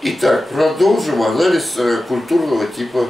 Итак, продолжим анализ э, культурного типа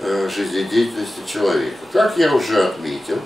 э, жизнедеятельности человека. Как я уже отметил,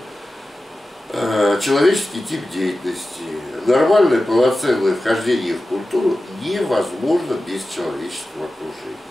э, человеческий тип деятельности, нормальное полноценное вхождение в культуру невозможно без человеческого окружения.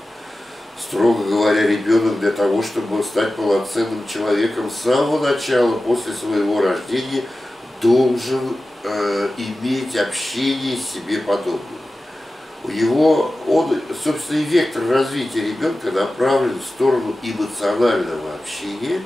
Строго говоря, ребенок для того, чтобы стать полноценным человеком с самого начала, после своего рождения, должен э, иметь общение с себе подобным. У него, он, собственно, и вектор развития ребенка направлен в сторону эмоционального общения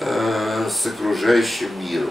э, с окружающим миром.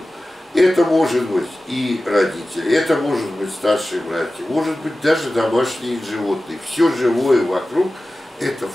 Это может быть и родители, это может быть старшие братья, может быть даже домашние животные. Все живое вокруг это,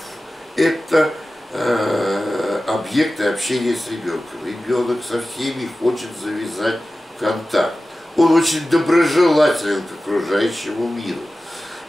это э, объекты общения с ребенком. Ребенок со всеми хочет завязать контакт. Он очень доброжелателен к окружающему миру.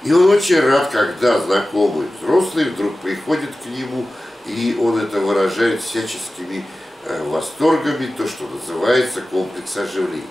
И он очень рад, когда знакомый взрослый вдруг приходит к нему, и он это выражает всяческими э, восторгами, то, что называется комплекс оживления.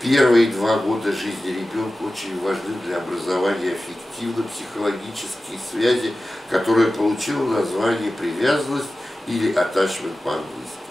Первые два года жизни ребенка очень важны для образования аффективно-психологических связей, которая получила название привязанность или attachment по-английски.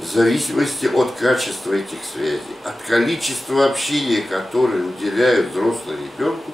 В зависимости от качества этих связей, от количества общения, которое уделяют взрослому ребенку,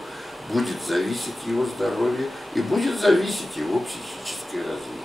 будет зависеть его здоровье и будет зависеть его психическое развитие.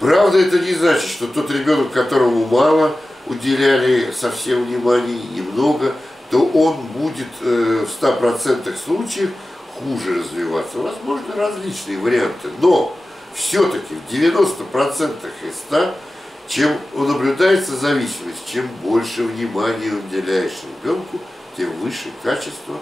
Правда, это не значит, что тот ребенок, которому мало – уделяли совсем внимания, немного, то он будет э, в 100% случаев хуже развиваться. Возможно, различные варианты, но все-таки в 90% из 100 чем наблюдается зависимость, чем больше внимания уделяешь ребенку, тем выше качество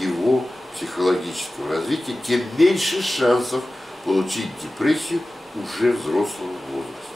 его психологического развития, тем меньше шансов получить депрессию уже взрослого возраста.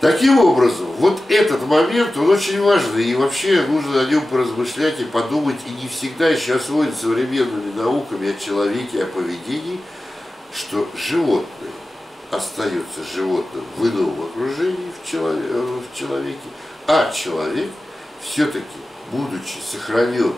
Таким образом, вот этот момент, он очень важный, и вообще нужно о нем поразмышлять и подумать, и не всегда еще освоить современными науками о человеке, о поведении, что животное остается животным в ином окружении в, человек, в человеке, а человек все-таки, будучи сохранен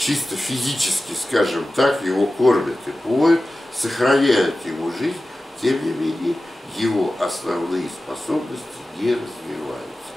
чисто физически, скажем так, его кормят и поют, сохраняют ему жизнь, тем не менее, его основные способности не развиваются.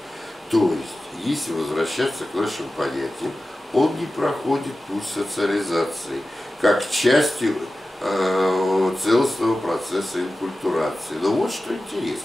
То есть, если возвращаться к нашим понятиям, он не проходит путь социализации, как частью э, целостного процесса инкультурации. Но вот что интересно.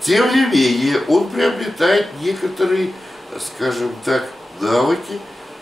Тем не менее, он приобретает некоторые, скажем так, навыки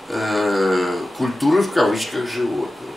э, культуры в кавычках животного.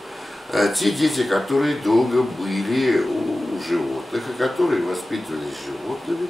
Э, те дети, которые долго были у животных, и которые воспитывались животными,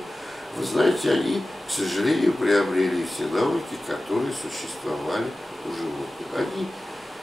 вы знаете, они, к сожалению, приобрели все навыки, которые существовали у животных. Они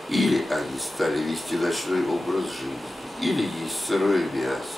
или они стали вести ночной образ жизни, или есть сырое мясо.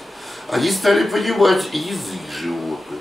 Они стали понимать язык животных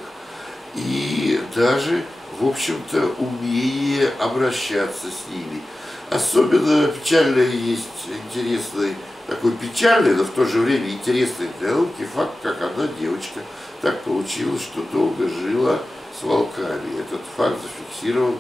и даже, в общем-то, умение обращаться с ними. Особенно печально есть интересный такой печальный, но в то же время интересный для науки факт, как одна девочка так получилось, что долго жила с волками. Этот факт зафиксирован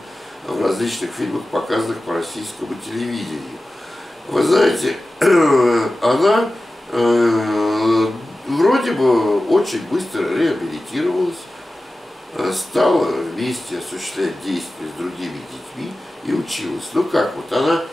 в различных фильмах, показанных по российскому телевидению. Вы знаете, она э, вроде бы очень быстро реабилитировалась, стала вместе осуществлять действия с другими детьми и училась. Ну как вот, она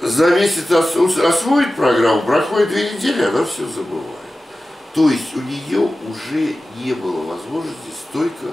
за месяц освоит программу, проходит две недели, она все забывает. То есть у нее уже не было возможности стойко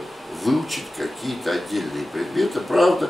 выучить какие-то отдельные предметы. Правда,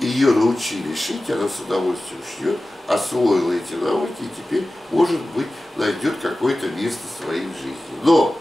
ее научили шить, она с удовольствием шьет, освоила эти навыки и теперь, может быть, найдет какое-то место своей жизни. Но,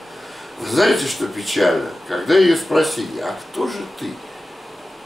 знаете, что печально? Когда ее спросили, а кто же ты?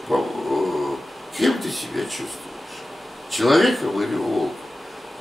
Э, кем ты себя чувствуешь? человеком или волком?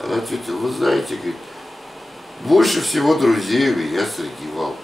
Она ответила, вы знаете, говорит, больше всего друзей у меня среди волков.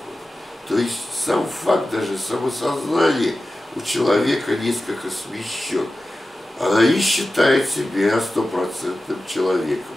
То есть сам факт, даже самосознание у человека несколько смещен. Она не считает себя стопроцентным человеком.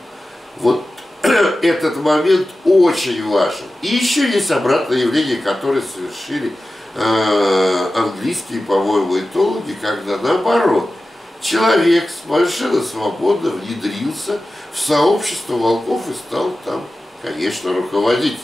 Вот этот момент очень важен. И еще есть обратное явление, которое совершили э, английские, по-моему, этологи, когда наоборот – человек совершенно свободно внедрился в сообщество волков и стал там, конечно, руководителем.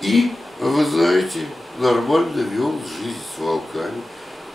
И, вы знаете, нормально вел жизнь с волками,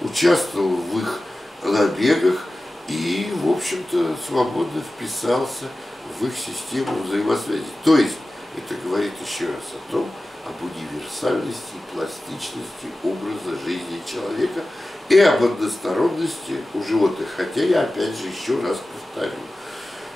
участвовал в их набегах и, в общем-то, свободно вписался в их систему взаимосвязи. То есть, это говорит еще раз о том, об универсальности и пластичности образа жизни человека и об односторонности у животных. Хотя я опять же еще раз повторю,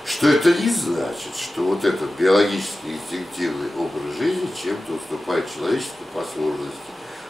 что это не значит, что вот этот биологический инстинктивный образ жизни чем-то уступает человечеству по сложности.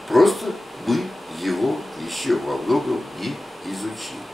Просто мы его еще во многом не изучили.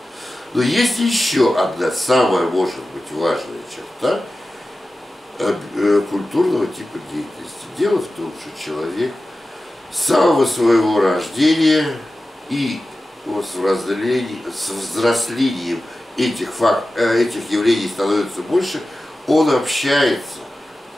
Но есть еще одна самая, может быть, важная черта э, э, культурного типа деятельности. Дело в том, что человек с самого своего рождения и с взрослением этих, факт, э, этих явлений становится больше, он общается,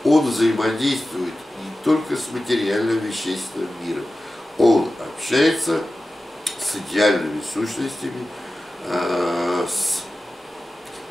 он взаимодействует не только с материальным вещественным миром, он общается с идеальными сущностями, с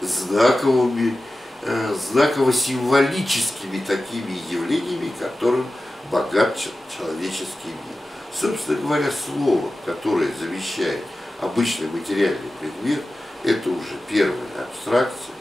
знаковыми, э, знаково-символическими такими явлениями, которым богат человеческий мир. Собственно говоря, слово, которое замещает обычный материальный предмет, это уже первая абстракция.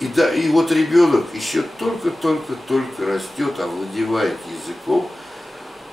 И, да, и вот ребенок еще только-только-только растет, овладевает языком,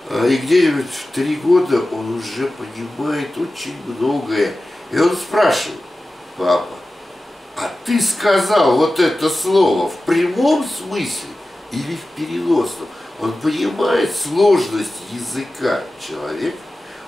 а, и где-нибудь в три года он уже понимает очень многое. И он спрашивает, папа, а ты сказал вот это слово в прямом смысле или в переносном? Он понимает сложность языка человека,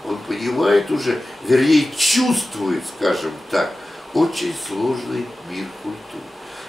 он понимает уже, вернее, чувствует, скажем так, очень сложный мир культуры.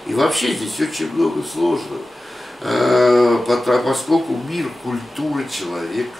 И вообще здесь очень много сложного, э, поскольку мир культуры человека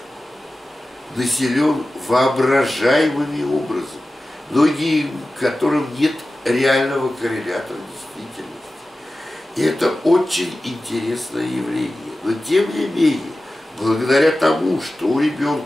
населен воображаемыми образами, многие которым нет реального коррелятора действительности. И это очень интересное явление. Но тем не менее, благодаря тому, что у ребенка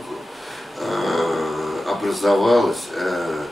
э, образовалась э,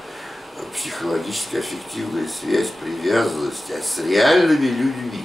психологически аффективная связь, привязанность а с реальными людьми,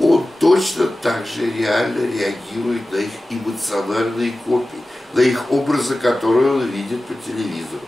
он точно так же реально реагирует на их эмоциональные копии, на их образы, которые он видит по телевизору,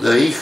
на их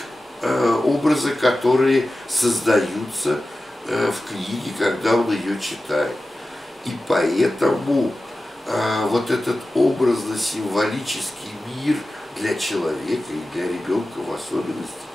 образы, которые создаются э, в книге, когда он ее читает. И поэтому э, вот этот образно-символический мир для человека и для ребенка в особенности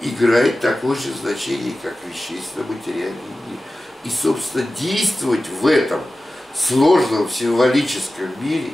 играет такое же значение, как вещественно-материальный мир. И, собственно, действовать в этом сложном символическом мире,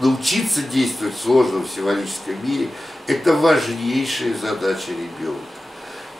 научиться действовать в сложном символическом мире, это важнейшая задача ребенка.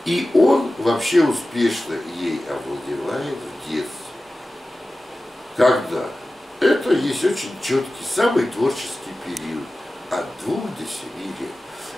И он вообще успешно ей овладевает в детстве. Когда? Это есть очень четкий, самый творческий период, от двух до семи лет.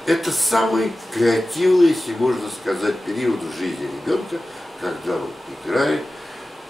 Это самый креативный, если можно сказать, период в жизни ребенка, когда он играет,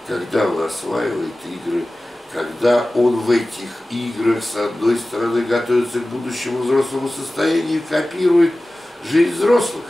когда он осваивает игры, когда он в этих играх, с одной стороны, готовится к будущему взрослому состоянию и копирует жизнь взрослых,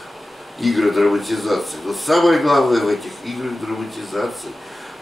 игры драматизации. Но самое главное в этих играх драматизации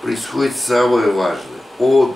происходит самое важное. Он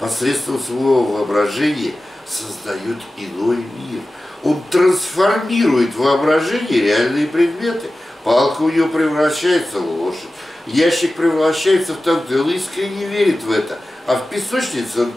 посредством своего воображения создает иной мир – он трансформирует воображение реальные предметы. Палка у него превращается в лошадь. Ящик превращается в танк. Он искренне верит в это. А в песочнице он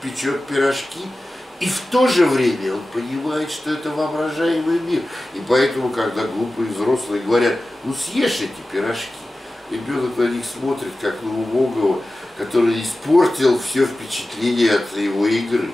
печет пирожки. И в то же время он понимает, что это воображаемый мир. И поэтому, когда глупые взрослые говорят, ну съешь эти пирожки, ребенок на них смотрит, как на убогого, который испортил все впечатление от его игры.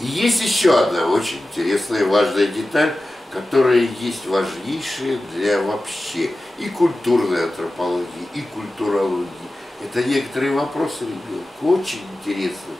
И есть еще одна очень интересная и важная деталь, которая есть важнейшая для вообще и культурной антропологии, и культурологии. Это некоторые вопросы ребенка, очень интересные.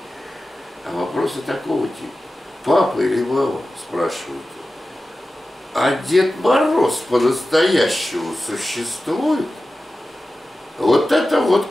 А вопросы такого типа. Папа или мама, спрашивают. А Дед Мороз по-настоящему существует? Вот это вот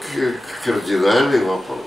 кардинальный вопрос.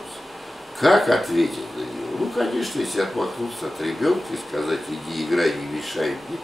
Как ответить на него? Ну, конечно, если отмахнуться от ребенка и сказать, иди играй, не мешай мне.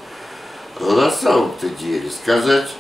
Но на самом-то деле сказать,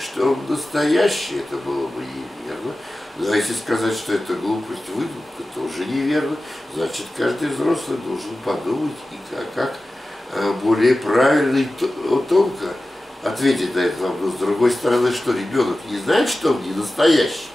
что он настоящий, это было бы неверно. Но если сказать, что это глупость, выдумка, то уже неверно. Значит, каждый взрослый должен подумать, и как, как э, более правильно и тонко ответить на этот вопрос. С другой стороны, что ребенок не знает, что он не настоящий?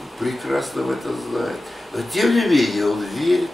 Он прекрасно в это знает. Но тем не менее он верит,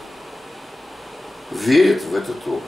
верит в этот образ.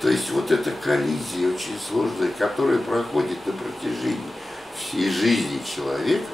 То есть вот эта коллизия очень сложная, которая проходит на протяжении всей жизни человека,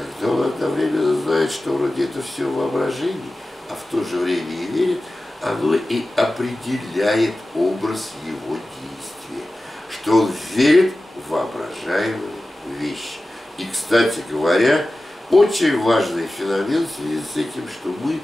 когда он одновременно знает, что вроде это все воображение, а в то же время и верит, оно и определяет образ его действия, что он верит в воображаемые вещи. И, кстати говоря, очень важный феномен в связи с этим, что мы,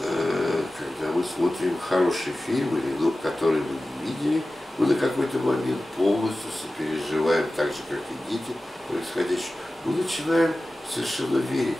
э, когда мы смотрим хороший фильм или ну, который мы не видели, мы на какой-то момент полностью сопереживаем, так же, как и дети, происходящее. Мы начинаем совершенно верить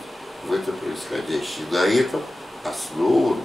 в это происходящее. На этом основан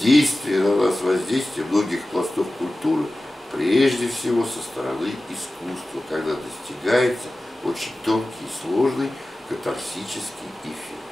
действие на нас, воздействие многих пластов культуры, прежде всего со стороны искусства, когда достигается очень тонкий и сложный катарсический эффект.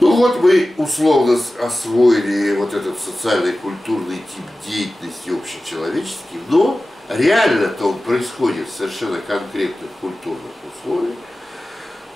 Ну вот мы условно освоили вот этот социальный культурный тип деятельности общечеловеческий, но реально-то он происходит в совершенно конкретных культурных условиях.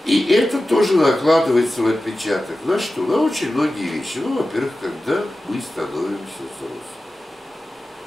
И это тоже накладывает свой отпечаток. На что? На очень многие вещи. Ну, во-первых, когда мы становимся взрослыми.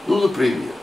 Ну, например,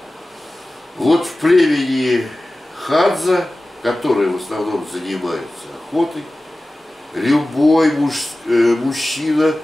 вот в племени Хадза, которые в основном занимаются охотой, любой муж, э, мужчина,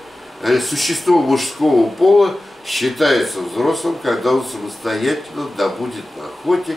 э, существо мужского пола считается взрослым, когда он самостоятельно добудет на охоте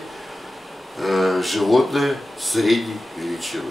э, животное средней величины.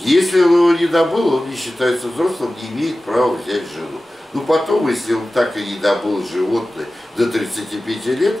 Если он его не добыл, он не считается взрослым, не имеет права взять жену. Ну потом, если он так и не добыл животное до 35 лет,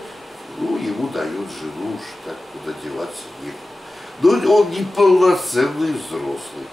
ну, ему дают жену, уж так куда деваться некуда. Но он не полноценный взрослый.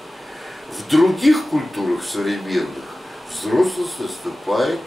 В других культурах современных взрослость наступает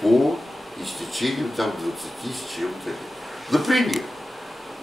по истечению там 20 с чем-то лет. Например,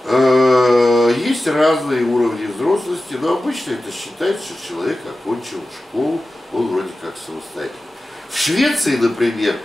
э, есть разные уровни взрослости, но обычно это считается, что человек окончил школу, он вроде как самостоятельный. В Швеции, например,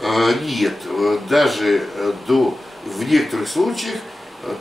э, нет, э, даже до, в некоторых случаях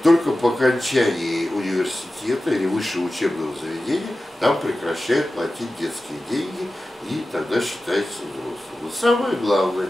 только по окончании университета или высшего учебного заведения там прекращают платить детские деньги и тогда считается взрослым. Но самое главное,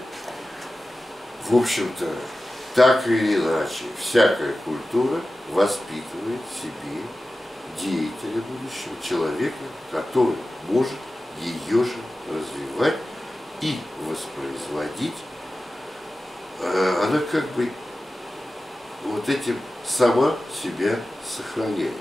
в общем-то, так или иначе, всякая культура воспитывает в себе деятеля будущего, человека, который может ее же развивать и воспроизводить. Э, она как бы вот этим сама себя сохраняет.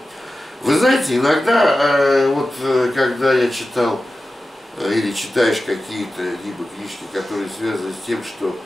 Вы знаете, иногда, э, вот э, когда я читал или читаешь какие-то либо книжки, которые связаны с тем, что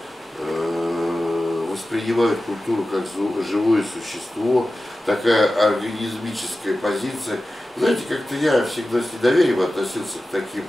воспринимают культуру как живое существо, такая организмическая позиция. Знаете, как-то я всегда с недоверием относился к таким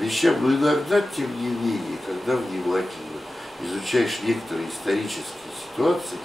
вещам, но иногда, тем не менее, когда внимательно изучаешь некоторые исторические ситуации,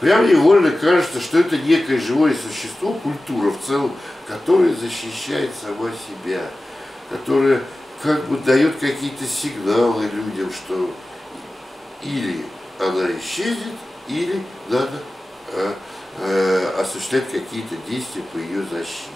Прям невольно кажется, что это некое живое существо, культура в целом, которая защищает сама себя, которая как бы дает какие-то сигналы людям, что или она исчезнет, или надо э, э, осуществлять какие-то действия по ее защите.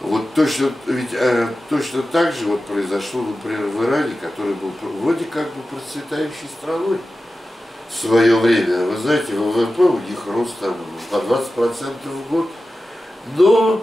Вот точно, ведь э, точно так же вот произошло, например, в Иране, который был вроде как бы процветающей страной в свое время. Вы знаете, ВВП у них рост там по 20% в год. Но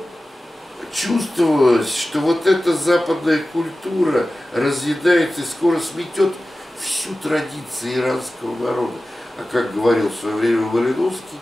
чувствовалось, что вот эта западная культура разъедается и скоро сметет всю традицию иранского народа. А как говорил в свое время Малиновский,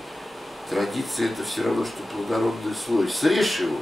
традиция это все равно, что плодородный слой. Срежь его,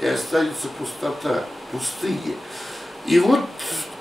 и останется пустота, пустыня. И вот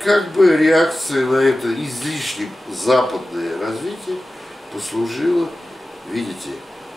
как бы реакция на это излишне западное развитие послужила, видите,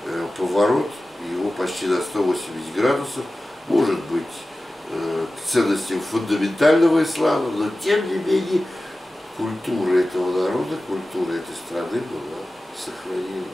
э, поворот его почти на 180 градусов, может быть, э, к ценностям фундаментального ислама, но тем не менее культура этого народа, культура этой страны была сохранена.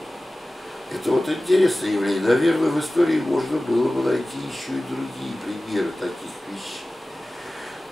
Это вот интересное явление. Наверное, в истории можно было бы найти еще и другие примеры таких вещей.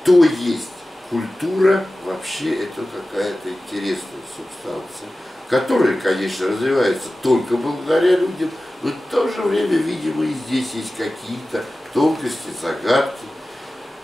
То есть культура вообще это какая-то интересная субстанция, которая, конечно, развивается только благодаря людям, но в то же время, видимо, и здесь есть какие-то тонкости, загадки,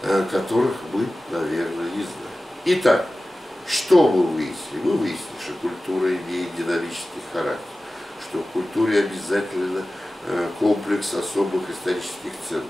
э, которых мы, наверное, не знаем. Итак, что мы выяснили? Мы выяснили, что культура имеет динамический характер, что в культуре обязательно э, комплекс особых исторических ценностей,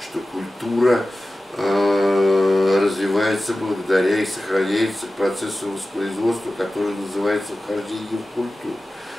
что культура э, развивается благодаря и сохраняется процессу воспроизводства, который называется вхождением в культуру.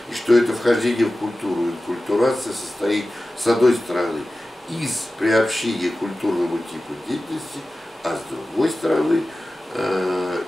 И что это вхождение в культуру, инкультурация состоит, с одной стороны, из приобщения к культурному типу деятельности, а с другой стороны,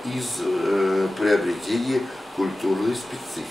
из э, приобретения культурной специфики.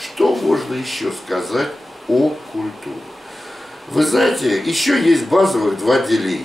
Что можно еще сказать о культуре? Вы знаете, еще есть базовых два деления.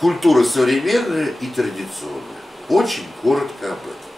Культура современная и традиционная. Очень коротко об этом.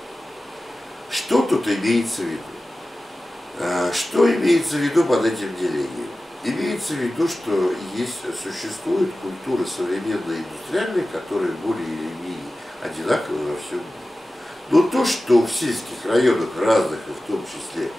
Что тут имеется в виду? А, что имеется в виду под этим делением? Имеется в виду, что есть, существует культура современная и индустриальная, которая более или менее одинаковая во всем мире. Но то, что в сельских районах разных, и в том числе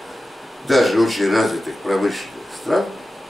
даже очень развитых промышленных стран,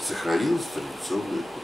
сохранилась традиционная культура.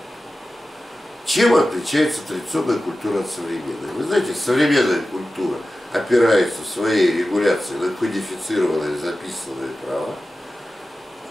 Чем отличается традиционная культура от современной? Вы знаете, современная культура опирается в своей регуляции на кодифицированные записанные права,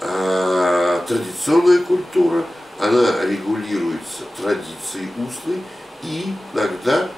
а традиционная культура, она регулируется традицией устной и иногда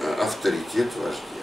а, авторитет вождя.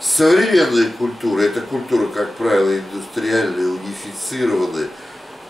Современная культура, это культура, как правило, индустриальная, унифицированная,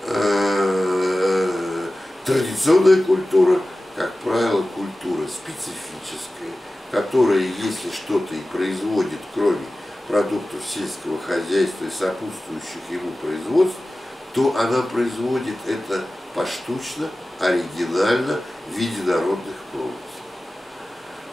э, традиционная культура, как правило, культура специфическая, которая, если что-то и производит, кроме продуктов сельского хозяйства и сопутствующих ему производств, то она производит это поштучно, оригинально, в виде народных промыслов.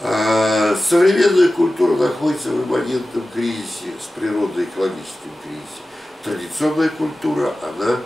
А современная культура находится в имманентном кризисе с природно-экологическим кризисом. Традиционная культура, она,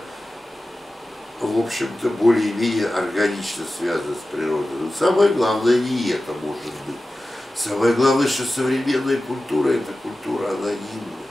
в общем-то, более-менее органично связана с природой. Но самое главное не это может быть. Самое главное, что современная культура – это культура анонимная.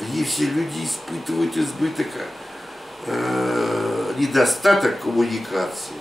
В ней все люди испытывают избыток э, недостаток коммуникации.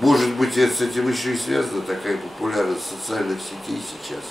Может быть, это с этим еще и связана такая популярность социальных сетей сейчас.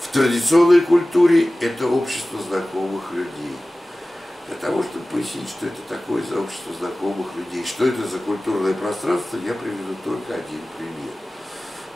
В традиционной культуре это общество знакомых людей. Для того, чтобы пояснить, что это такое за общество знакомых людей, что это за культурное пространство, я приведу только один пример.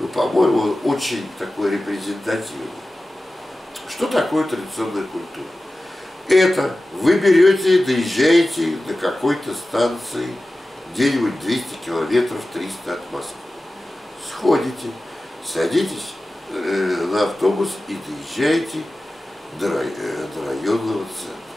Ну, по-моему, он очень такой репрезентативный. Что такое традиционная культура? Это вы берете и доезжаете до какой-то станции, где-нибудь 200 километров, 300 от Москвы. Сходите, садитесь э, на автобус и доезжаете до, э, до районного центра.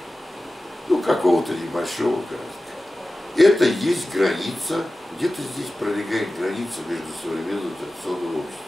Ну, какого-то небольшого городка. Это есть граница, где-то здесь пролегает граница между современным и традиционным обществом.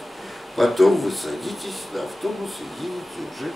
Потом вы садитесь на автобус и едете уже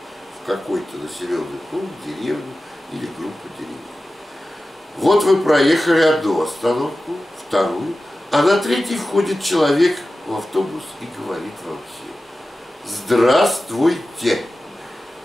какой-то населенный пункт, деревню или группу деревень. Вот вы проехали одну остановку, вторую, а на третьей входит человек в автобус и говорит вам всем «Здравствуйте!»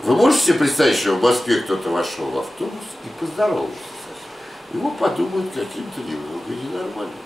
Вы можете себе представить, что в Москве кто-то вошел в автобус и поздоровался со Его подумают каким-то немного ненормальным.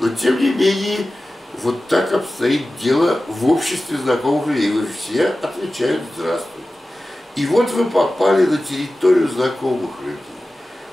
Но тем не менее, вот так обстоит дело в обществе знакомых людей. Вы все отвечают «Здравствуйте». И вот вы попали на территорию знакомых людей.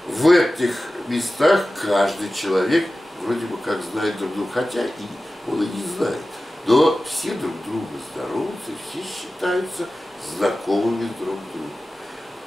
В этих местах каждый человек вроде бы как знает друг друга, хотя и он и не знает. Но все друг друга здороваются, все считаются знакомыми друг другу.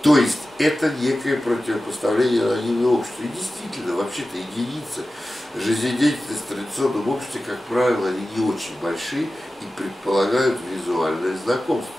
То есть это некое противопоставление анонимного обществу. И действительно, вообще-то единицы жизнедеятельности в традиционном обществе, как правило, они не очень большие и предполагают визуальное знакомство.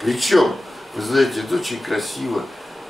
Причем вы знаете, это очень красиво,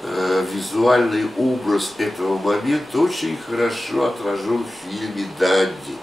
э, визуальный образ этого момента очень хорошо отражен в фильме «Данди».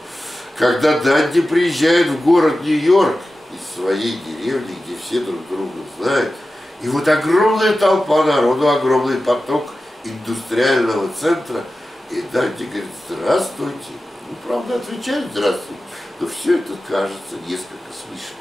Когда Данди приезжает в город Нью-Йорк из своей деревни, где все друг друга знают, И вот огромная толпа народу, огромный поток индустриального центра. И Данте говорит, здравствуйте. Ну, правда, отвечает здравствуйте. Но все это кажется несколько смешным.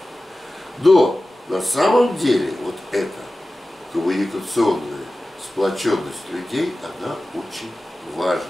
Но на самом деле вот эта коммуникационная сплоченность людей, она очень важна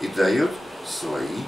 и дает свои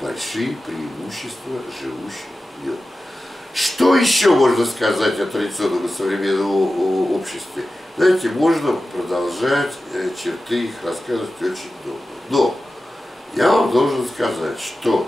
большие преимущества живущим в Что еще можно сказать о традиционном и современном обществе? Знаете, можно продолжать э, черты их рассказывать очень долго. Но я вам должен сказать, что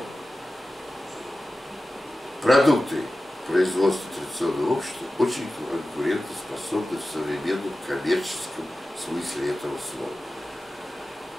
продукты производства традиционного общества очень конкурентоспособны в современном коммерческом смысле этого слова.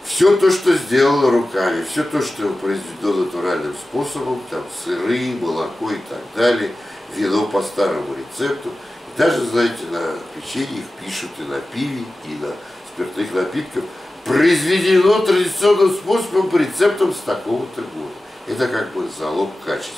Все то, что сделано руками, все то, что произведено натуральным способом, там сыры, молоко и так далее, вино по старому рецепту, даже, знаете, на печенье их пишут и на пиве, и на спиртных напитках, произведено традиционным способом по рецептам с такого-то года. Это как бы залог качества.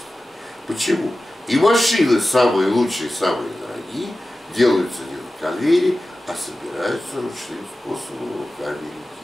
Почему? И машины самые лучшие, самые дорогие, делаются не на конвейере, а собираются ручным способом руками людей.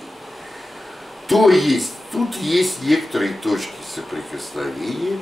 То есть, тут есть некоторые точки соприкосновения,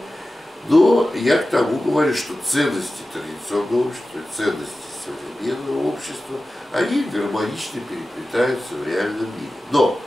но я к тому говорю, что ценности традиционного общества, ценности современного общества, они гармонично переплетаются в реальном мире. Но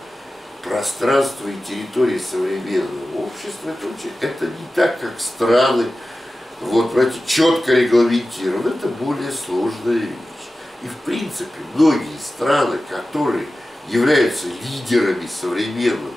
пространство и территория современного общества это, это не так, как страны, вот, понимаете, четко регламентировано, это более сложная вещь. И в принципе многие страны, которые являются лидерами современного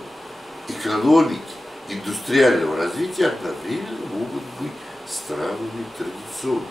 экономики, индустриального развития, одновременно могут быть странами традиционными.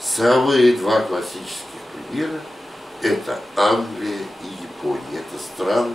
Самые два классических примера – это Англия и Япония. Это страны,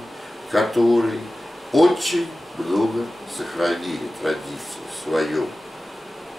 которые очень много сохранили традиций в своем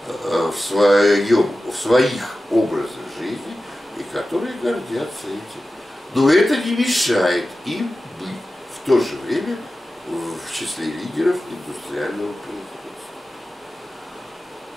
в, своем, в своих образах жизни и которые гордятся этим. Но это не мешает им быть в то же время в числе лидеров индустриального производства.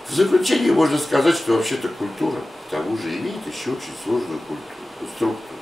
В заключение можно сказать, что вообще-то культура к тому же имеет еще очень сложную культуру, структуру.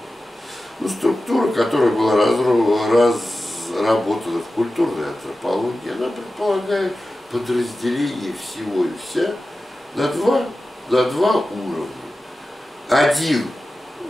Ну, структура, которая была разработана в культурной антропологии, она предполагает подразделение всего и вся на два, на два уровня. Один,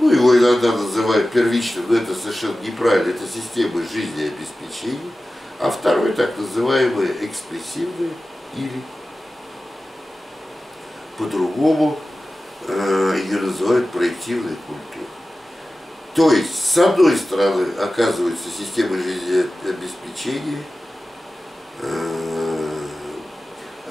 ну его иногда называют первичным, но это совершенно неправильно, это система жизнеобеспечения, а второй так называемый экспрессивный или по-другому э, ее называют проективной культурой. То есть, с одной стороны, оказывается система жизнеобеспечения, э,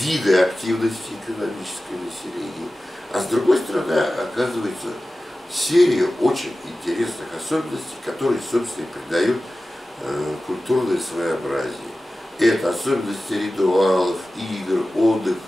виды активности экономической населения. А с другой стороны, оказывается, серия очень интересных особенностей, которые, собственно, и придают э, культурное своеобразие. Это особенности ритуалов, игр, отдыха,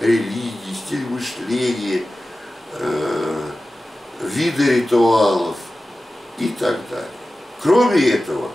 религии, стиль мышления, э, виды ритуалов и так далее. Кроме этого,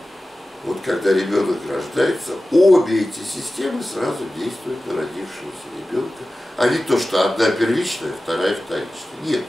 вот когда ребенок рождается, обе эти системы сразу действуют на родившегося ребенка. А не то, что одна первичная, вторая вторичная. Нет,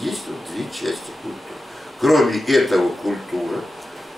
есть вот две части культуры. Кроме этого, культура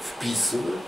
вписана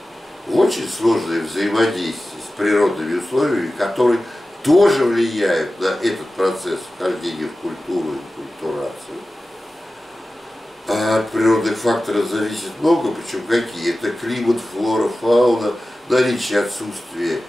в очень сложное взаимодействие с природными условиями, которые тоже влияют на этот процесс вхождения в культуру и культурацию а от природных факторов зависит много, причем какие? Это климат, флора, фауна, наличие отсутствия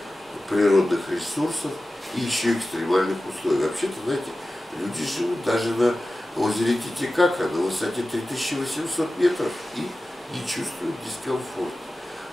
природных ресурсов и еще экстремальных условий. Вообще-то, знаете, люди живут даже на озере Титикака на высоте 3800 метров и не чувствуют дискомфорта.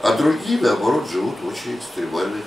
А другие, наоборот, живут в очень экстремальных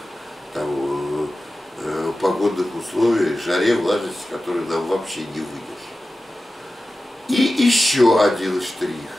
там, э, э, погодных условиях, жаре, влажности, которые нам вообще не выдержат. Еще один штрих.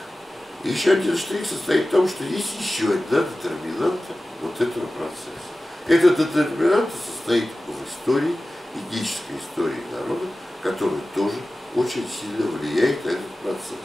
Еще один штрих состоит в том, что есть еще одна детерминанта вот этого процесса. Этот детерминант состоит в истории, этнической истории народа, который тоже очень сильно влияет на этот процесс.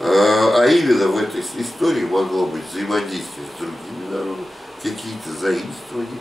А, а именно в этой истории могло быть взаимодействие с другими народами, какие-то заимствования,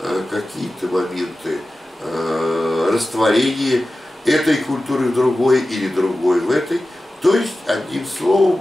а, какие-то моменты а, растворения этой культуры в другой или другой в этой. То есть, одним словом,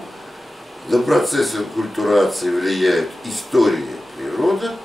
На процесс инкультурации влияют история, природа,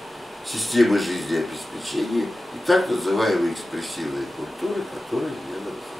системы жизнеобеспечения и так называемые экспрессивные культуры, которые я назвал.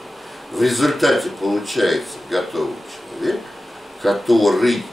В результате получается готовый человек, который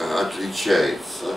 а, отличается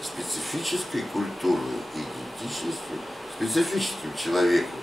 специфической культурной идентичностью, специфическим человеком,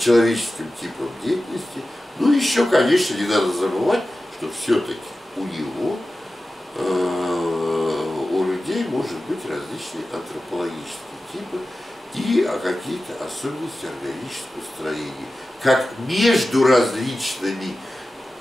человеческим типом деятельности. Ну, еще, конечно, не надо забывать, что все-таки у него э, у людей может быть различные антропологические типы и а какие-то особенности органического строения, как между различными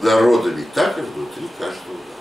народами, так и внутри каждого народа.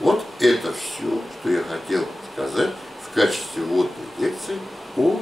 Вот это все, что я хотел сказать в качестве вводной лекции о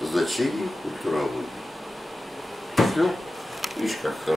значении культурологии. Все. Видишь, как.